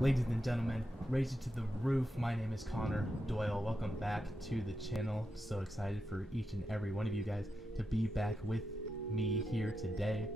Ladies and gentlemen, raise it to the roof. My name is Connor Doyle. Welcome back to the channel. So excited for each and every one of you guys to be back with me here today.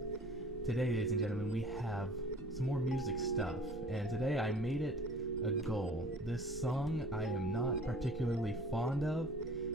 Today, ladies and gentlemen, we have some more music stuff. And today I made it a goal. This song I am not particularly fond of,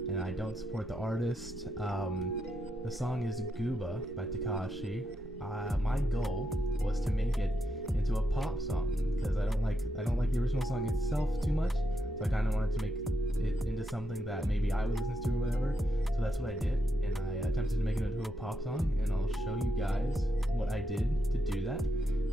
and I don't support the artist. Um, the song is Gooba by Tekashi. Uh, my goal was to make it into a pop song because I don't like I don't like the original song itself too much. So I kind of wanted to make it into something that maybe I would listen to or whatever. So that's what I did, and I attempted to make it into a pop song. And I'll show you guys what I did to do that,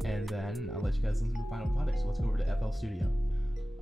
and then I'll let you guys listen to the final product. So let's go over to FL Studio.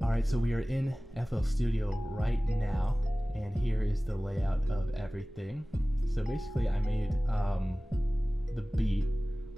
All right, so we are in FL Studio right now, and here is the layout of everything. So basically, I made um,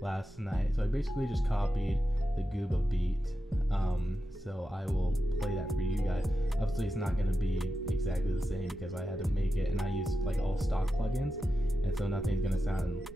last night. So I basically just copied the Gooba beat. Um, so I will play that for you guys. Obviously, it's not going to be exactly the same because I had to make it, and I used like all stock plugins, and so nothing's going to sound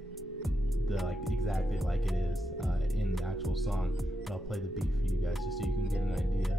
the like exactly like it is uh, in the actual song. But I'll play the beat for you guys just so you can get an idea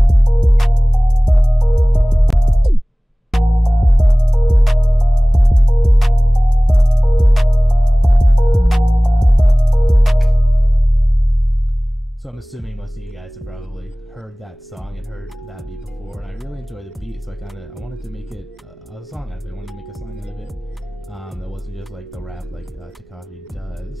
heard that song and heard that beat before, and I really enjoy the beat. So I kind of I wanted to make it a, a, song out of it. I wanted to make a song out of it um, that wasn't just like the rap like uh, Tekashi does.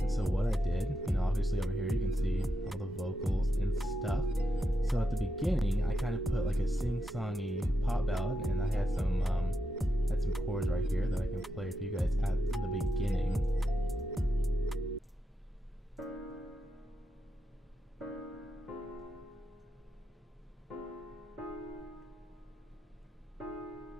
And so what I did, you know, obviously over here you can see all the vocals and stuff. So at the beginning, I kind of put like a sing-songy pop ballad, and I had some um, had some chords right here that I can play for you guys at the beginning.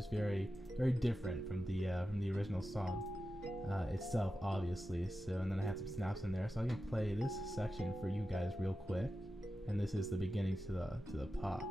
Just very very different from the uh, from the original song uh, itself, obviously. So and then I had some snaps in there, so I can play this section for you guys real quick. And this is the beginning to the to the pop.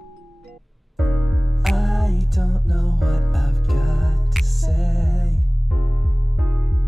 I don't know what I've got to say.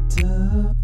To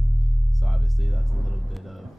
So obviously that's a little bit of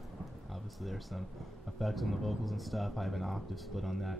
obviously there's some effects on the vocals and stuff. I have an octave split on that.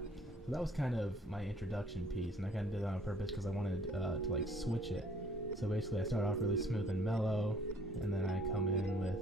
So that was kind of my introduction piece, and I kind of did that on purpose because I wanted uh, to like switch it. So basically, I start off really smooth and mellow, and then I come in with,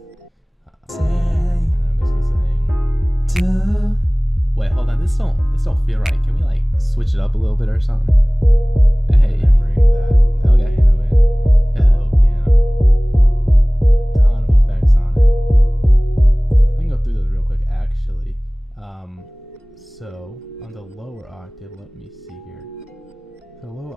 uh, and I'm basically saying, "Wait, hold on, this don't this don't feel right. Can we like switch it up a little bit or something?"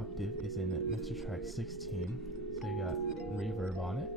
Octave is in mixer track 16, so you got reverb on it,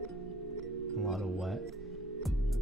a lot of wet,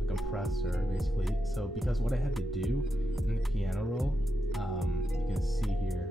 a compressor basically. So because what I had to do in the piano roll, um, you can see here.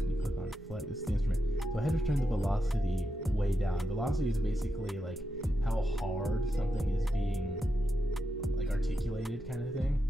You click on flex. The instrument. So I had to turn the velocity way down. Velocity is basically like how hard something is being like articulated, kind of thing.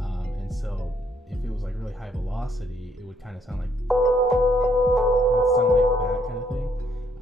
Um, and so if it was like really high velocity, it would kind of sound like it would sound like that kind of thing.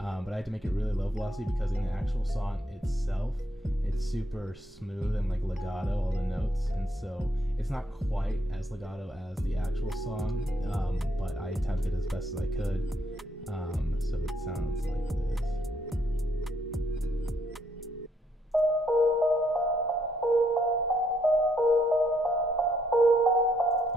Um, but I had to make it really low velocity because in the actual song itself, it's super smooth and like legato, all the notes, and so it's not quite as legato as the actual song. Um, but I attempted as best as I could, um, so it sounds like this.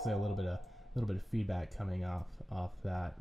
Obviously a little bit of a little bit of feedback coming off off that.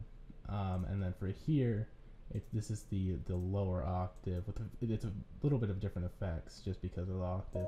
Um, and then for here it's this is the the lower octave with it's a little bit of different effects just because of the octave.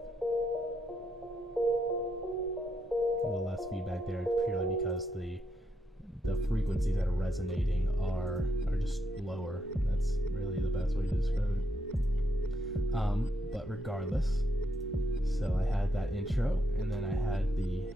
A little less feedback there purely because the the frequencies that are resonating are are just lower. That's really the best way to describe it. Um, but regardless so I had that intro and then I had the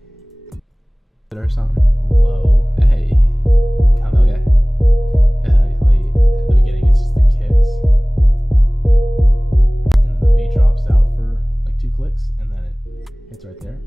or something. Low. Hey. Kind of. Okay. Uh, like at the beginning, it's just the kicks, and the beat drops out for like two clicks, and then it hits right there.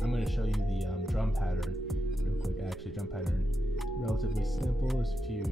I'm gonna show you the um, drum pattern real quick. Actually, drum pattern relatively simple. There's a few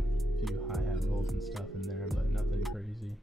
few hi hat rolls and stuff in there, but nothing crazy.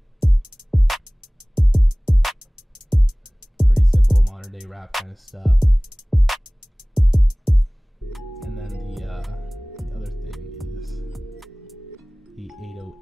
Pretty simple modern day rap kind of stuff.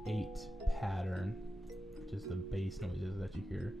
808 pattern, which is the bass noises that you hear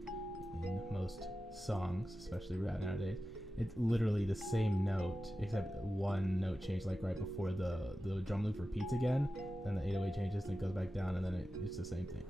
in most songs, especially rap nowadays. It's literally the same note, except one note changed like right before the, the drum loop repeats again. Then the 808 changes, and it goes back down, and then it, it's the same thing.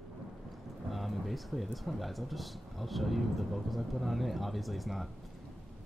Um, and basically, at this point, guys, I'll just I'll show you the vocals I put on it. Obviously, it's not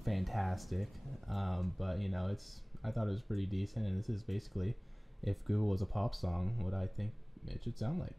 fantastic, um, but you know, it's I thought it was pretty decent. And this is basically, if Gooba was a pop song, what I think it should sound like.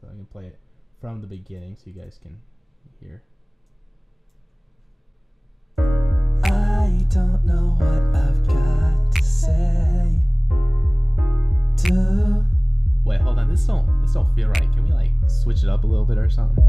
So I can play it from the beginning, so you guys can hear. I don't know what I've got to say. To Wait, hold on. This don't this don't feel right. Can we like switch it up a little bit or something?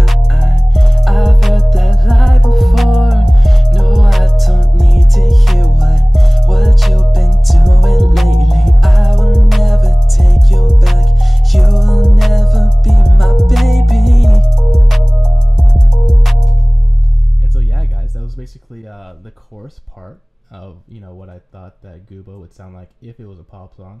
Basically uh, the chorus part of you know what I thought that Gooba would sound like if it was a pop song.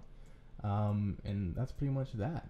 Um, and that's pretty much that.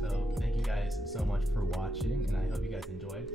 So thank you guys so much for watching, and I hope you guys enjoyed.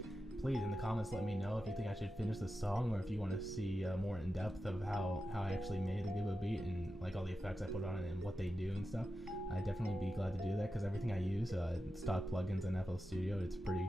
Please in the comments let me know if you think I should finish the song or if you want to see uh, more in depth of how how I actually made the Gooba beat and like all the effects I put on it and what they do and stuff. I'd definitely be glad to do that because everything I use, uh, stock plugins in FL Studio, it's pretty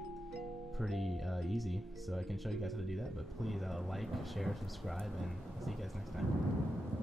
pretty uh, easy. So I can show you guys how to do that. But please uh, like, share, subscribe, and I'll see you guys next time.